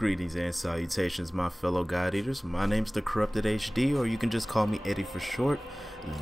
Greetings and salutations, my fellow God Eaters. My name's the Corrupted HD, or you can just call me Eddie for short.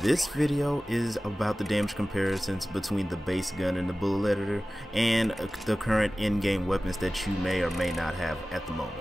This video is about the damage comparisons between the base gun and the bullet editor, and the current in-game weapons that you may or may not have at the moment.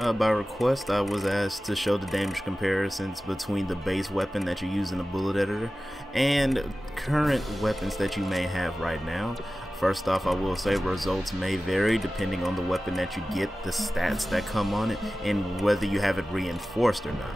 Uh, by request, I was asked to show the damage comparisons between the base weapon that you use in the bullet editor and current weapons that you may have right now. First off, I will say results may vary depending on the weapon that you get, the stats that come on it, and whether you have it reinforced or not.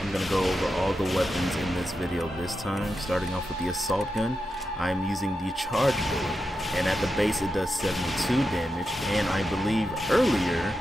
I'm going to go over all the weapons in this video this time, starting off with the assault gun. I am using the charge bullet, and at the base it does 72 damage, and I believe earlier,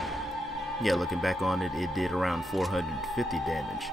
yeah, looking back on it, it did around 450 damage.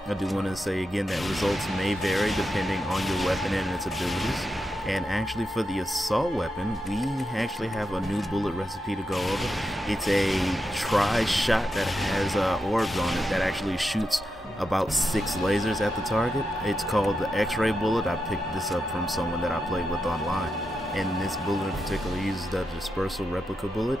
I do want to say again that results may vary depending on your weapon and its abilities. And actually for the assault weapon, we actually have a new bullet recipe to go over. It's a tri-shot that has uh, orbs on it that actually shoots about six lasers at the target. It's called the X-ray bullet. I picked this up from someone that I played with online. And this bullet in particular uses the dispersal replica bullet.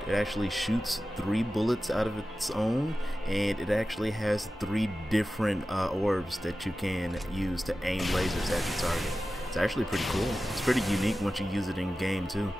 It actually shoots three bullets out of its own, and it actually has three different uh, orbs that you can use to aim lasers at the target. It's actually pretty cool. It's pretty unique once you use it in game too.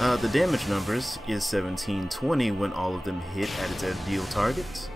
Uh, the damage numbers is 1720 when all of them hit at its ideal targets.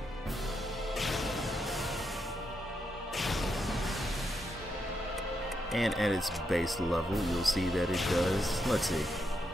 And at its base level, you'll see that it does, let's see,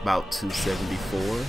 about 274.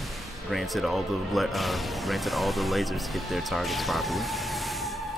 Granted, all the uh, granted all the lasers hit their targets properly.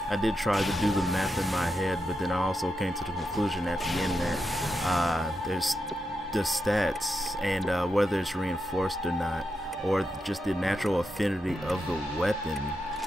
I did try to do the math in my head, but then I also came to the conclusion at the end that uh, there's the stats and uh, whether it's reinforced or not, or just the natural affinity of the weapon,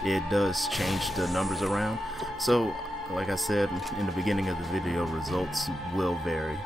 it does change the numbers around. So, like I said in the beginning of the video, results will vary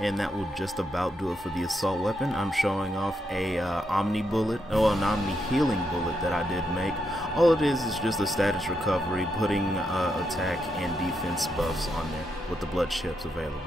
and that will just about do it for the assault weapon. I'm showing off a uh, Omni bullet, or an Omni healing bullet that I did make. All it is is just a status recovery, putting uh, attack and defense buffs on there with the blood chips available.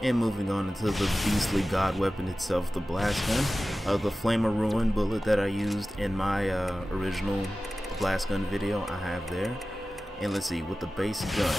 And moving on into the beastly god weapon itself, the blast gun. Uh, the Flame of Ruin bullet that I used in my uh, original blast gun video I have there. And let's see, with the base gun,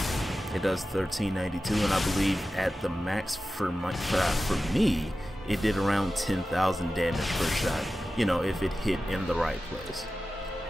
it does 1392, and I believe at the max for my for, me, it did around 10,000 damage per shot. You know, if it hit in the right place.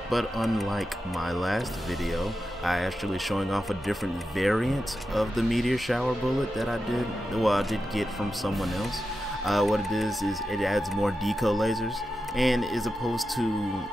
But unlike my last video, I actually showing off a different variant of the meteor shower bullet that I did, well I did get from someone else. Uh, what it is, is it adds more deco lasers, and as opposed to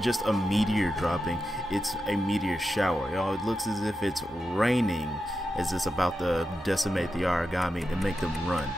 just a meteor dropping, it's a meteor shower. You know, it looks as if it's raining as it's about to decimate the Aragami and make them run.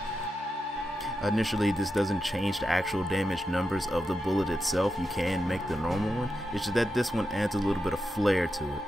Initially, this doesn't change the actual damage numbers of the bullet itself. You can make the normal one. It's just that this one adds a little bit of flair to it.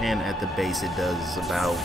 And at the base, it does about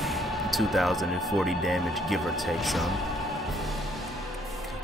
2040 damage, give or take some.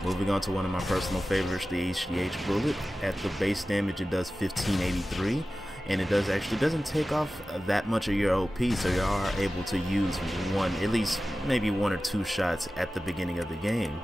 Moving on to one of my personal favorites, the HGH bullet. At the base damage, it does 1583, and it does actually doesn't take off that much of your OP, so you are able to use one, at least maybe one or two shots at the beginning of the game.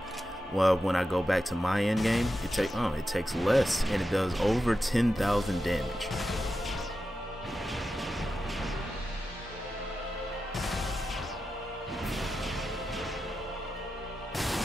Well, when I go back to my end game, it take oh, it takes less, and it does over 10,000 damage.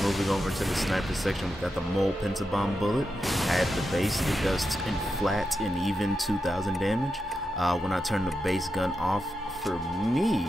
Moving over to the sniper section, we got the Mole Pentabomb bullet. At the base, it does in flat and even 2,000 damage. Uh, when I turn the base gun off, for me,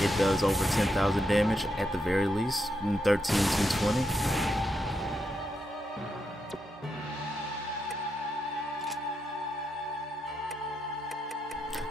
it does over 10,000 damage at the very least, 13 to 20.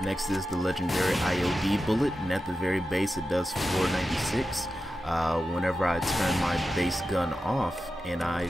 Next is the legendary IOD bullet, and at the very base it does 496 uh, whenever I turn my base gun off and I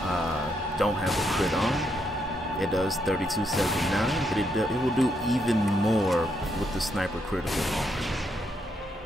uh, don't have a crit on, it does 3279, but it, do, it will do even more with the sniper critical on.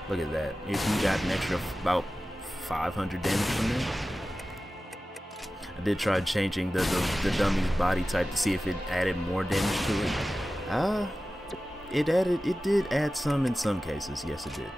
Look at that. If you got an extra about 500 damage from there. I did try changing the, the, the dummy's body type to see if it added more damage to it. Uh, it added, it did add some in some cases. Yes, it did.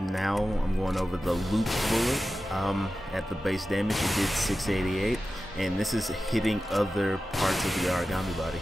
Now I'm going over the loop bullet. Um, at the base damage, it did 688, and this is hitting other parts of the Aragami body.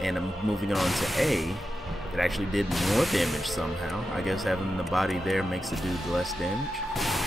And I'm moving on to A. It actually did more damage somehow. I guess having the body there makes the dude less damage.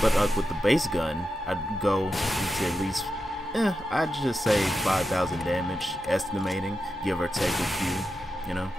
But uh, with the base gun, I'd go to at least, eh, I'd just say 5,000 damage, estimating, give or take a few, you know.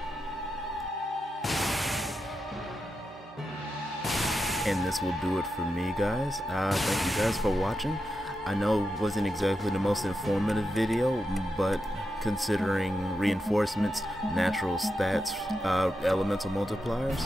And this will do it for me guys. Uh, thank you guys for watching. I know it wasn't exactly the most informative video but considering reinforcements natural stats uh, elemental multipliers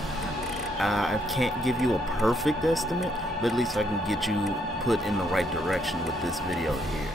uh, I can't give you a perfect estimate but at least I can get you put in the right direction with this video here.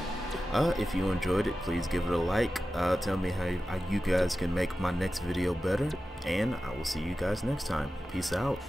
Uh, if you enjoyed it please give it a like. Uh, tell me how, how you guys can make my next video better and I will see you guys next time. Peace out